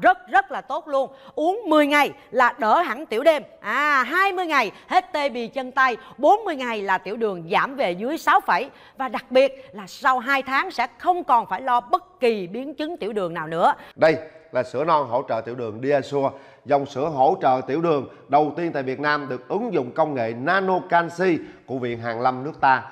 rất rất là tốt luôn. Uống 10 ngày là đỡ hẳn tiểu đêm. À 20 ngày hết tê bì chân tay 40 ngày là tiểu đường giảm về dưới 6 phẩy. Và đặc biệt là sau 2 tháng sẽ không còn phải lo bất kỳ biến chứng tiểu đường nào nữa. Đây là sữa non hỗ trợ tiểu đường Diasure, dòng sữa hỗ trợ tiểu đường đầu tiên tại Việt Nam được ứng dụng công nghệ nano canxi của Viện Hàn Lâm nước ta.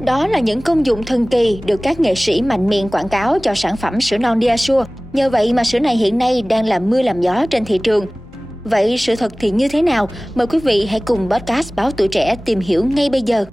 Đó là những công dụng thần kỳ được các nghệ sĩ mạnh miệng quảng cáo cho sản phẩm sữa non Diasure. Nhờ vậy mà sữa này hiện nay đang làm mưa làm gió trên thị trường. Vậy sự thật thì như thế nào? Mời quý vị hãy cùng podcast Báo Tuổi Trẻ tìm hiểu ngay bây giờ.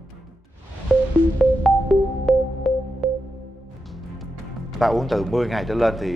ta uống từ 10 ngày trở lên thì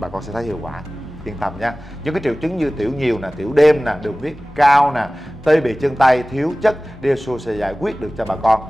bà con sẽ thấy hiệu quả yên tâm nhé những cái triệu chứng như tiểu nhiều nè, tiểu đêm nè, đường huyết cao nè, tê bì chân tay, thiếu chất Diasure sẽ giải quyết được cho bà con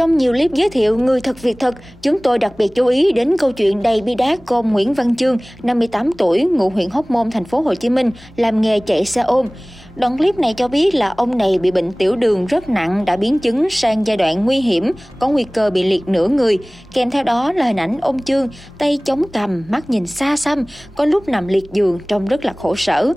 trong nhiều clip giới thiệu người thật việc thật, chúng tôi đặc biệt chú ý đến câu chuyện đầy bi đát của ông Nguyễn Văn Chương, 58 tuổi, ngụ huyện Hóc Môn, thành phố Hồ Chí Minh, làm nghề chạy xe ôm. Đoạn clip này cho biết là ông này bị bệnh tiểu đường rất nặng đã biến chứng sang giai đoạn nguy hiểm, có nguy cơ bị liệt nửa người. Kèm theo đó là hình ảnh ông Chương, tay chống cằm, mắt nhìn xa xăm, có lúc nằm liệt giường trông rất là khổ sở.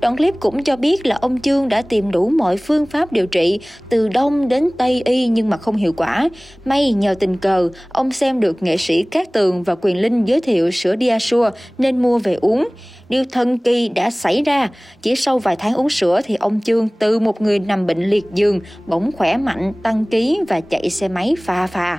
Đoạn clip cũng cho biết là ông Chương đã tìm đủ mọi phương pháp điều trị từ đông đến tây y nhưng mà không hiệu quả. May nhờ tình cờ, ông xem được nghệ sĩ Cát Tường và Quyền Linh giới thiệu sữa Diasure nên mua về uống. Điều thần kỳ đã xảy ra, chỉ sau vài tháng uống sữa thì ông Chương từ một người nằm bệnh liệt giường bỗng khỏe mạnh, tăng ký và chạy xe máy phà phà.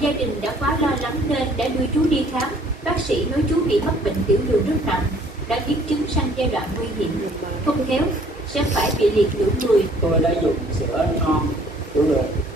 Gia đình đã quá lo lắng nên đã đưa chú đi khám. Bác sĩ nói chú bị mắc bệnh tiểu đường rất nặng, đã biến chứng sang giai đoạn nguy hiểm. Không khéo, sẽ phải bị liệt nửa người. tôi đã dùng sữa non tiểu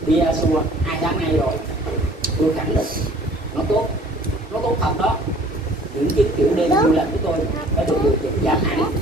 bia Diasure hai tháng nay rồi. Tôi khẳng định, nó tốt nó tốt thật đó. Những chiếc kiểu đêm du lịch của tôi đã được điều chỉnh giảm hẳn.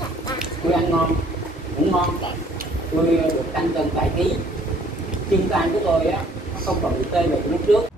Tôi ăn ngon cũng ngon. Tôi được tăng cân vài ký. Chân tay của tôi á, nó không còn bị tê về lúc trước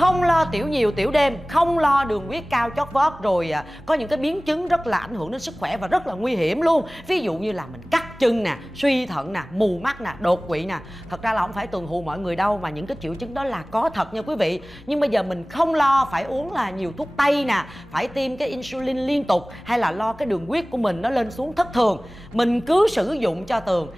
không lo tiểu nhiều tiểu đêm, không lo đường huyết cao chót vót, rồi à, có những cái biến chứng rất là ảnh hưởng đến sức khỏe và rất là nguy hiểm luôn. Ví dụ như là mình cắt chân nè, suy thận nè, mù mắt nè, đột quỵ nè. Thật ra là không phải tuần hù mọi người đâu, mà những cái triệu chứng đó là có thật nha quý vị. Nhưng bây giờ mình không lo phải uống là nhiều thuốc tây nè, phải tiêm cái insulin liên tục, hay là lo cái đường huyết của mình nó lên xuống thất thường. Mình cứ sử dụng cho tường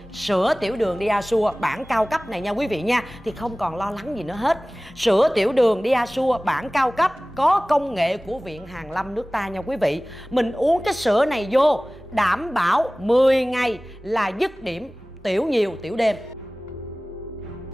sữa tiểu đường diasua bản cao cấp này nha quý vị nha, thì không còn lo lắng gì nữa hết. Sữa tiểu đường diasua bản cao cấp, có công nghệ của viện Hàn Lâm nước ta nha quý vị. Mình uống cái sữa này vô đảm bảo 10 ngày là dứt điểm tiểu nhiều tiểu đêm.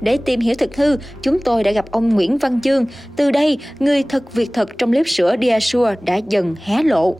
Để tìm hiểu thực hư, chúng tôi đã gặp ông Nguyễn Văn Chương. Từ đây, người thật việc thật trong clip sữa Diasure đã dần hé lộ.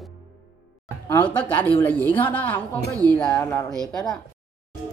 ờ, tất cả đều là diễn hết đó không có cái gì là là thiệt hết đó.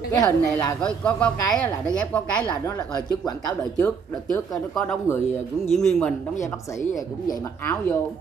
Cái hình này là có có có cái là nó ghép có cái là nó là hồi trước quảng cáo đời trước đợt trước nó có đóng người cũng diễn viên mình đóng vai bác sĩ cũng vậy mặc áo vô.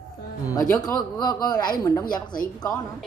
Hồi trước có có có ấy mình đóng vai bác sĩ cũng có nữa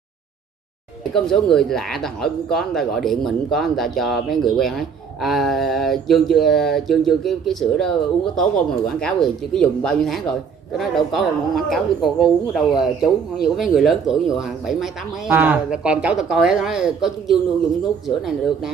có một số người lạ ta hỏi cũng có người ta gọi điện mình cũng có người ta cho mấy người quen ấy à, chương chưa chương chưa cái cái sữa đó uống có tốt không mà quảng cáo rồi chưa cái dùng bao nhiêu tháng rồi cái đó đâu có không quảng cáo với cô có uống ở đâu à, chú như có mấy người lớn tuổi nhiều hàng bảy mấy tám mấy À. à. con cháu ta coi á nói có chú luôn dùng thuốc sữa này là được nè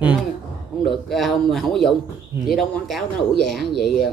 Ừ. Nói, không được à, không không có dùng Ừ. chỉ đóng quảng cáo nó ủa hả? vậy à,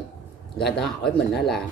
người ta hỏi mình đó là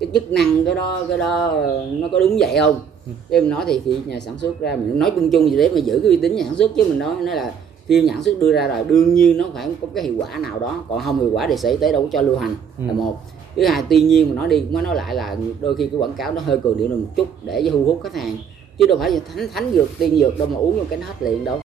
cái chức năng cái đó cái đó nó có đúng vậy không. Cái mình nói thì khi nhà sản xuất ra mình nói chung chung gì để mà giữ cái uy tín nhà sản xuất chứ mình nói nói là khi nhà sản xuất đưa ra là đương nhiên nó phải có cái hiệu quả nào đó còn không hiệu quả thì sở y tế đâu có cho lưu hành là Ừ. một. Thứ hai tuy nhiên mà nói đi mới nói lại là đôi khi cái quảng cáo nó hơi cường điệu một chút để thu hút khách hàng chứ đâu phải là thánh thánh dược tiên dược đâu mà uống vô cái nó hết liền đâu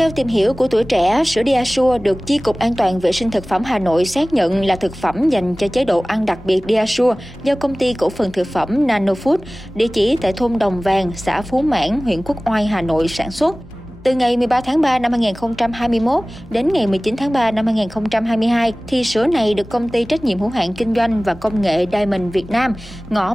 theo tìm hiểu của tuổi trẻ, sữa Diasure được Chi cục An toàn vệ sinh thực phẩm Hà Nội xác nhận là thực phẩm dành cho chế độ ăn đặc biệt Diasure do công ty cổ phần thực phẩm Nanofood, địa chỉ tại thôn Đồng Vàng, xã Phú Mãn, huyện Quốc Oai, Hà Nội sản xuất. Từ ngày 13 tháng 3 năm 2021 đến ngày 19 tháng 3 năm 2022, thì sữa này được công ty trách nhiệm hữu hạn kinh doanh và công nghệ Diamond Việt Nam, ngõ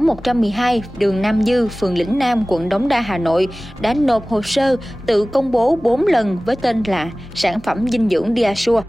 112, đường Nam Dư, phường Lĩnh Nam, quận Đống Đa, Hà Nội, đã nộp hồ sơ tự công bố 4 lần với tên là sản phẩm dinh dưỡng Diasure.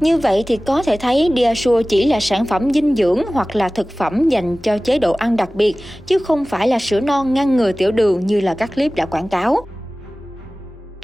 Như vậy thì có thể thấy Diasure chỉ là sản phẩm dinh dưỡng hoặc là thực phẩm dành cho chế độ ăn đặc biệt, chứ không phải là sữa non ngăn ngừa tiểu đường như là các clip đã quảng cáo.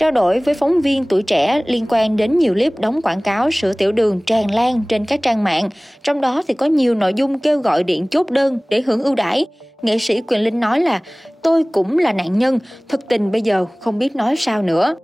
Trao đổi với phóng viên tuổi trẻ liên quan đến nhiều clip đóng quảng cáo sữa tiểu đường tràn lan trên các trang mạng, trong đó thì có nhiều nội dung kêu gọi điện chốt đơn để hưởng ưu đãi. Nghệ sĩ Quyền Linh nói là tôi cũng là nạn nhân, thực tình bây giờ không biết nói sao nữa.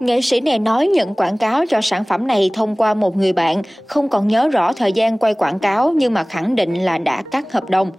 Nghệ sĩ này nói nhận quảng cáo cho sản phẩm này thông qua một người bạn, không còn nhớ rõ thời gian quay quảng cáo nhưng mà khẳng định là đã cắt hợp đồng.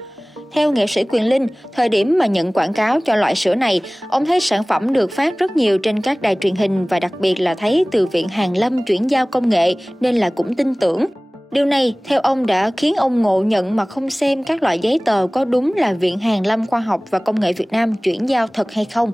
Theo nghệ sĩ Quyền Linh, thời điểm mà nhận quảng cáo cho loại sữa này, ông thấy sản phẩm được phát rất nhiều trên các đài truyền hình và đặc biệt là thấy từ Viện Hàn Lâm chuyển giao công nghệ nên là cũng tin tưởng. Điều này, theo ông đã khiến ông ngộ nhận mà không xem các loại giấy tờ có đúng là Viện Hàn Lâm Khoa học và Công nghệ Việt Nam chuyển giao thật hay không.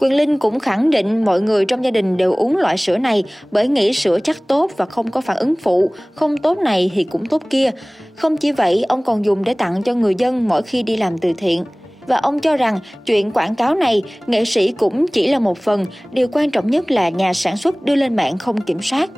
Quyền Linh cũng khẳng định mọi người trong gia đình đều uống loại sữa này bởi nghĩ sữa chắc tốt và không có phản ứng phụ, không tốt này thì cũng tốt kia. Không chỉ vậy, ông còn dùng để tặng cho người dân mỗi khi đi làm từ thiện. Và ông cho rằng chuyện quảng cáo này, nghệ sĩ cũng chỉ là một phần, điều quan trọng nhất là nhà sản xuất đưa lên mạng không kiểm soát.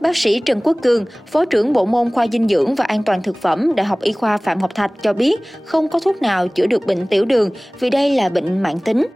Bác sĩ Trần Quốc Cường, Phó trưởng Bộ môn Khoa Dinh dưỡng và An toàn thực phẩm Đại học Y khoa Phạm Ngọc Thạch cho biết không có thuốc nào chữa được bệnh tiểu đường vì đây là bệnh mạng tính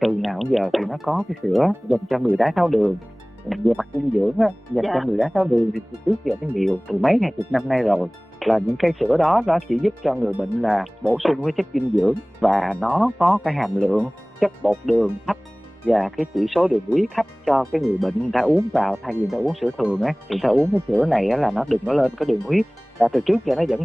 từ nào giờ thì nó có cái sữa dành cho người đái tháo đường. Về mặt dinh dưỡng á, dành dạ. cho người đái tháo đường thì trước giờ nó nhiều từ mấy hai chục năm nay rồi. Là những cái sữa đó nó chỉ giúp cho người bệnh là bổ sung cái chất dinh dưỡng và nó có cái hàm lượng chất bột đường thấp và cái chỉ số đường huyết thấp cho cái người bệnh người ta uống vào thay vì người ta uống sữa thường á. Thì người ta uống cái sữa này á là nó đừng có lên cái đường huyết. Là từ trước giờ nó vẫn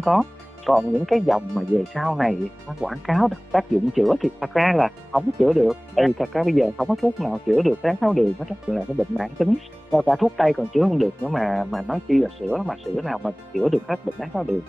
có còn những cái dòng mà về sau này nó quảng cáo tác dụng chữa thì thật ra là không chữa được. Tại vì thật ra bây giờ không có thuốc nào chữa được đái tháo đường hết là cái bệnh mãn tính. Ngay cả thuốc tây còn chữa không được nữa mà mà nói chi là sữa mà sữa nào mà chữa được hết bệnh đái tháo đường.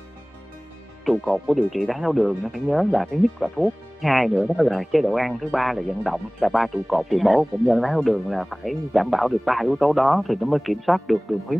Trụ cột của điều trị đái tháo đường nó phải nhớ là thứ nhất là thuốc hai nữa đó là chế độ ăn thứ ba là vận động là ba trụ cột thì mỗi bệnh nhân đái tháo đường là phải đảm bảo được ba yếu tố đó thì nó mới kiểm soát được đường huyết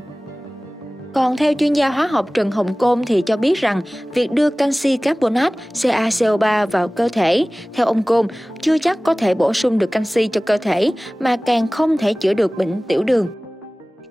còn theo chuyên gia hóa học Trần Hồng Côn thì cho biết rằng việc đưa canxi carbonate CaCO3 vào cơ thể, theo ông Côn, chưa chắc có thể bổ sung được canxi cho cơ thể mà càng không thể chữa được bệnh tiểu đường.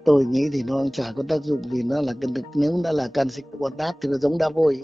Tôi nghĩ thì nó chả có tác dụng vì nó là nếu đã là canxi carbonate thì nó giống đá vôi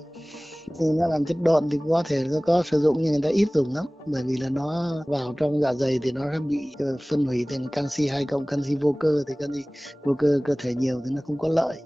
thì nó làm chất độn thì có thể nó có sử dụng nhưng người ta ít dùng lắm bởi vì là nó vào trong dạ dày thì nó bị ờ, phân hủy thành canxi hai cộng canxi vô cơ thì canxi vô cơ cơ thể nhiều thì nó không có lợi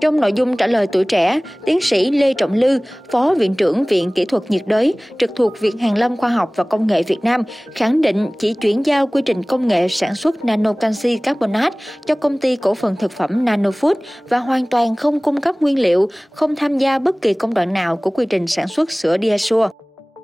trong nội dung trả lời tuổi trẻ, tiến sĩ Lê Trọng Lư, Phó Viện trưởng Viện Kỹ thuật nhiệt đới, trực thuộc Viện Hàn Lâm Khoa học và Công nghệ Việt Nam, khẳng định chỉ chuyển giao quy trình công nghệ sản xuất nano canxi carbonate cho công ty cổ phần thực phẩm Nanofood và hoàn toàn không cung cấp nguyên liệu, không tham gia bất kỳ công đoạn nào của quy trình sản xuất sữa Diasure.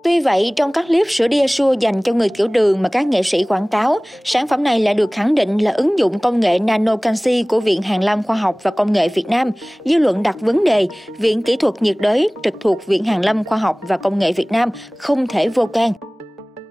Tuy vậy, trong các clip sữa Diasure dành cho người tiểu đường mà các nghệ sĩ quảng cáo, sản phẩm này lại được khẳng định là ứng dụng công nghệ nano canxi của Viện Hàn Lâm Khoa học và Công nghệ Việt Nam. Dư luận đặt vấn đề, Viện Kỹ thuật nhiệt đới trực thuộc Viện Hàn Lâm Khoa học và Công nghệ Việt Nam không thể vô can.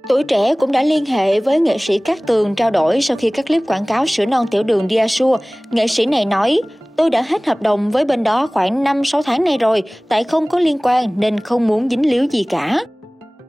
Tuổi trẻ cũng đã liên hệ với nghệ sĩ Cát Tường trao đổi sau khi các clip quảng cáo sữa non tiểu đường Diasure. Nghệ sĩ này nói, Tôi đã hết hợp đồng với bên đó khoảng 5-6 tháng nay rồi, tại không có liên quan nên không muốn dính líu gì cả.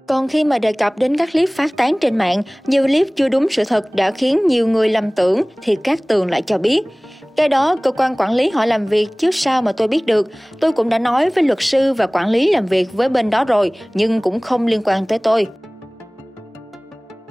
Còn khi mà đề cập đến các clip phát tán trên mạng, nhiều clip chưa đúng sự thật đã khiến nhiều người lầm tưởng thì các tường lại cho biết. Cái đó cơ quan quản lý họ làm việc chứ sao mà tôi biết được. Tôi cũng đã nói với luật sư và quản lý làm việc với bên đó rồi nhưng cũng không liên quan tới tôi.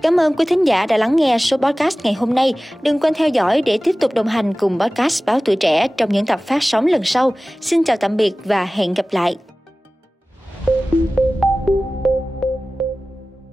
Cảm ơn quý thính giả đã lắng nghe số podcast ngày hôm nay. Đừng quên theo dõi để tiếp tục đồng hành cùng podcast Báo Tuổi Trẻ trong những tập phát sóng lần sau. Xin chào tạm biệt và hẹn gặp lại.